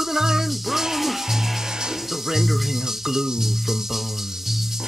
with an iron broom, the rendering of glue from bones,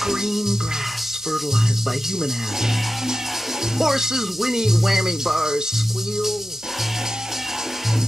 green grass fertilized by human hands, horses whinny whammy bars squeal,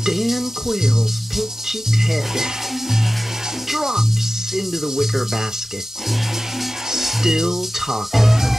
Dan Quayle's pink-cheeked head drops into the wicker basket, still talking.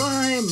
Crime.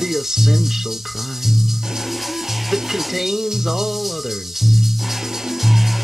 The essential crime that contains all others.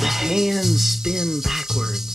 The hands spin backwards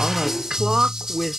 on a clock with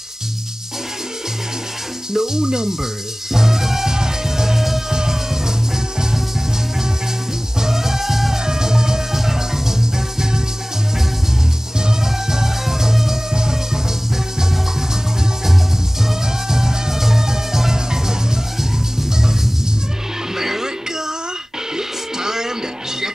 no numbers.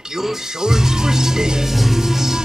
like your shorts were stained.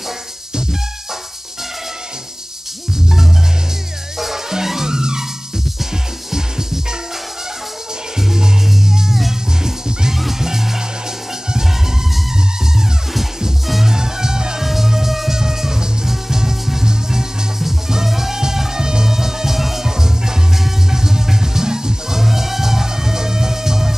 Thank